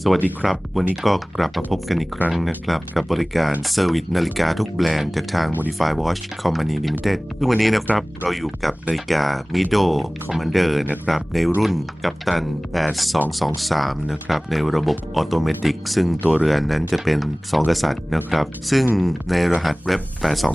สวัสดีครับ วันนี้ก็กลับมาพบกันอีกครั้งนะครับ กับบริการเซอร์วิสนาฬิกาทุกแบรนด์จากทาง Modify Watch Company Limited ซึ่งวันนี้นะครับเราอยู่กับนาฬิกา Mido Commander นะครับ ในรุ่นกัปตัน 8223 นะครับ ในระบบออโตเมติกซึ่งตัวเรือนนั้นจะเป็น 2 กษัตริย์นะครับ ซึ่งในรหัสเร p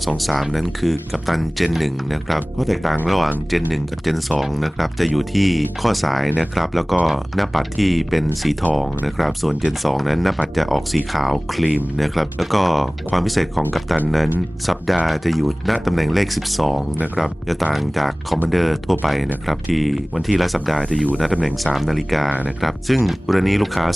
8223 นั้นคือกัปตัน Gen 1 นะครับข้อแตกต่างระหว่าง Gen 1 กับ Gen 2 นะครับจะอยู่ที่ข้อสายนะครับแล้วก็หน้าปัดที่เป็นสีทองนะครับส่วน Gen 2 นั้นหน้าปัดจะออกสีขาวครีมนะครับ แล้วก็ความพิเศษของกัปตันนั้น สัปดาห์จะอยู่ณตำแหน่งเลข 12 นะครับ จะต่างจากคอมมานเดอร์ทั่วไปนะครับ ที่วันที่และสัปดาห์จะอยู่ณตำแหน่ง 3 นาฬิกานะครับ ซึ่งวันนี้ลูกค้า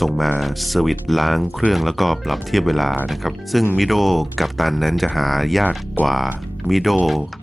ส่งมาเซอร์วิสล้างเครื่องแล้วก็ปรับเทียบเวลานะครับ ซึ่งมิโดกัปตันนั้นจะหายากกว่า มิโด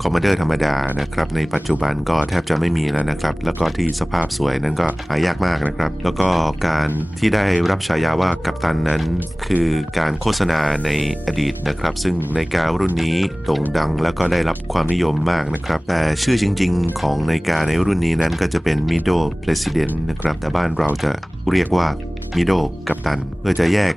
คอมมานเดอร์ธรรมดานะครับในปัจจุบันก็แทบจะไม่มีแล้วนะครับแล้วก็ที่สภาพสวยนั้นก็หายากมากนะครับ แล้วก็การที่ได้รับฉายาว่ากัปตันนั้น คือการโฆษณาในอดีตนะครับ ซึ่งในการรุ่นนี้โด่งดังแล้วก็ได้รับความนิยมมากนะครับ แต่ชื่อจริง ๆ ของนาฬิกาในรุ่นนี้นั้นก็จะเป็น Mido President นะครับแต่บ้านเราจะเรียกว่า มิโดกับตัน เพื่อจะแยก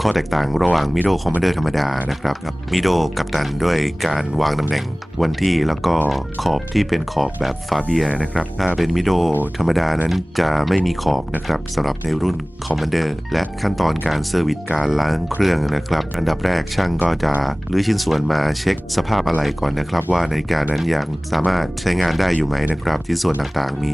ข้อแตกต่างระหว่างมิโดคอมมานเดอร์ธรรมดานะครับกับมิโดกับตันด้วยการวางตำแหน่งวันที่แล้วก็ขอบที่เป็นขอบแบบฟาเบียนะครับถ้าเป็นมิโดธรรมดานั้นจะไม่มีขอบนะครับสำหรับในรุ่นคอมมานเดอร์และขั้นตอนการเซอร์วิสการล้างเครื่องนะครับอันดับแรกช่างก็จะรื้อชิ้นส่วนมาเช็คสภาพอะไรก่อนนะครับ ว่านาฬิกานั้นยังสามารถใช้งานได้อยู่ไหมนะครับชิ้นส่วนต่างๆ มี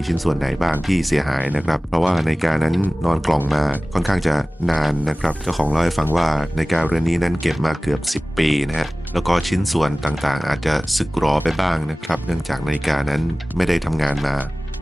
ชิ้นส่วนไหนบ้างที่เสียหายนะครับ เพราะว่านาฬิกานั้นนอนกล่องมาค่อนข้างจะนานนะครับเจ้าของเล่าให้ฟังว่าในการเรือนนี้นั้นเก็บมาเกือบ 10 ปีนะฮะแล้วก็ชิ้นส่วนต่างๆ อาจจะสึกหรอไปบ้างนะครับ เนื่องจากนาฬิกานั้นไม่ได้ทำงานมา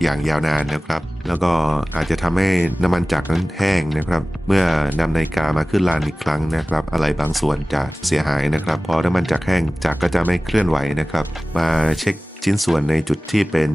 อย่างยาวนานนะครับ แล้วก็อาจจะทำให้น้ำมันจักรนั้นแห้งนะครับ เมื่อนำนาฬิกามาขึ้นลานอีกครั้งนะครับ อะไรบางส่วนจะเสียหายนะครับพราะน้ำมันจักรแห้งจักรก็จะไม่เคลื่อนไหวนะครับ มาเช็คชิ้นส่วนในจุดที่เป็น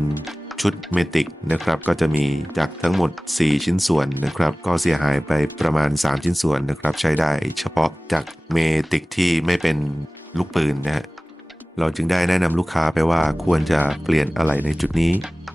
ชุดเมติกนะครับก็จะมีจากทั้งหมด 4 ชิ้นส่วนนะครับก็เสียหายไปประมาณ 3 ชิ้นส่วนนะครับใช้ได้เฉพาะจากเมติกที่ไม่เป็นลูกปืนนะฮะเราจึงได้แนะนำลูกค้าไปว่าควรจะเปลี่ยนอะไรในจุดนี้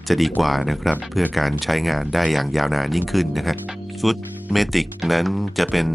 จะดีกว่านะครับ เพื่อการใช้งานได้อย่างยาวนานยิ่งขึ้นนะฮะชุด เมติกนั้นจะเป็น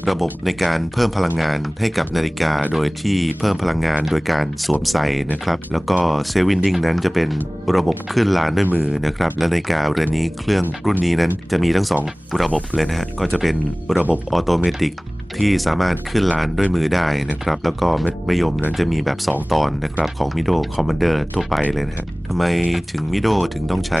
ระบบในการเพิ่มพลังงานให้กับนาฬิกาโดยที่เพิ่มพลังงานโดยการสวมใส่นะครับ แล้วก็เซวินดิ้งนั้นจะเป็นระบบขึ้นลานด้วยมือนะครับ และนาฬิกาเรือนนี้เครื่องรุ่นนี้นั้นจะมีทั้ง 2 ระบบเลยนะฮะก็จะเป็นระบบออโตเมติก ที่สามารถขึ้นลานด้วยมือได้นะครับ แล้วก็เม็ดมะยมนั้นจะมีแบบ 2 ตอนนะครับของ Mido Commander ทั่วไปเลยนะฮะทำไมถึง Mido ถึงต้องใช้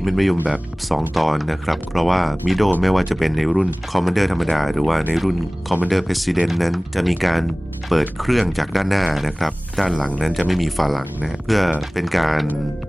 เม็ดมะยมแบบ 2 ตอนนะครับ เพราะว่า Mido ไม่ว่าจะเป็นในรุ่น Commander ธรรมดา หรือว่าในรุ่น Commander President นั้นจะมีการเปิดเครื่องจากด้านหน้านะครับ ด้านหลังนั้นจะไม่มีฝาหลังนะเพื่อเป็นการ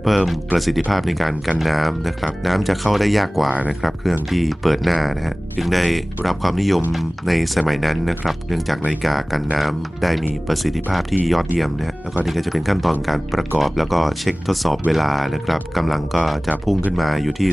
เพิ่มประสิทธิภาพในการกันน้ำนะครับ น้ำจะเข้าได้ยากกว่านะครับ เครื่องที่เปิดหน้านะฮะจึงได้รับความนิยมในสมัยนั้นนะครับ เนื่องจากนาฬิกากันน้ำได้มีประสิทธิภาพที่ยอดเยี่ยมนะฮะแล้วก็นี่ก็จะเป็นขั้นตอนการประกอบแล้วก็เช็คทดสอบเวลานะครับกำลังก็จะพุ่งขึ้นมาอยู่ที่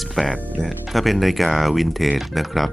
278นะฮะถ้าเป็นนาฬิกาวินเทจนะครับ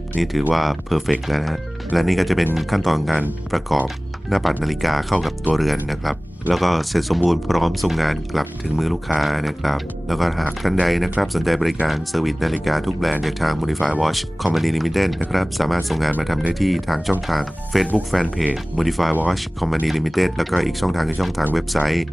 270 นี่ถือว่าเพอร์เฟกแล้วนะฮะและนี่ก็จะเป็นขั้นตอนการประกอบ หน้าปัดนาฬิกาเข้ากับตัวเรือนนะครับ แล้วก็เสร็จสมบูรณ์พร้อมส่งงานกลับถึงมือลูกค้านะครับแล้วก็หากท่านใดนะครับสนใจบริการเซอร์วิสนาฬิกาทุกแบรนด์จากทาง Modify Watch Company Limited นะครับสามารถส่งงานมาทำได้ที่ทางช่องทาง Facebook Fanpage Modify Watch Company Limited แล้วก็อีกช่องทางคือช่องทางเว็บไซต์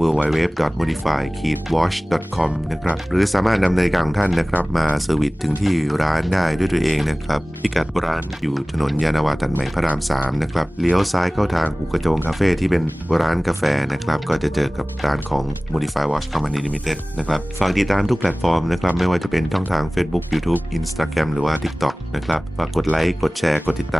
www.modify-watch.com นะครับหรือสามารถนำนาฬิกาของท่านนะครับมาเซอร์วิสถึงที่ร้านได้ด้วยตัวเองนะครับพิกัดร้านอยู่ถนนยานาวาตัดใหม่พระราม 3 นะครับเลี้ยวซ้ายเข้าทางหูกระโจงคาเฟ่ที่เป็นร้านกาแฟนะครับก็จะเจอกับร้านของ Modify Watch Company Limited นะครับฝากติดตามทุกแพลตฟอร์มนะครับ ไม่ว่าจะเป็นช่องทาง Facebook YouTube Instagram หรือว่า TikTok นะครับ ฝากกดไลค์ กดแชร์ กดติดต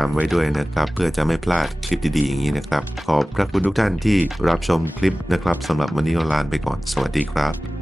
ามไว้ด้วยนะครับ เพื่อจะไม่พลาดคลิปดีๆอย่างนี้นะครับ ขอบพระคุณทุกท่านที่รับชมคลิปนะครับสำหรับวันนี้ลาไปก่อน สวัสดีครับ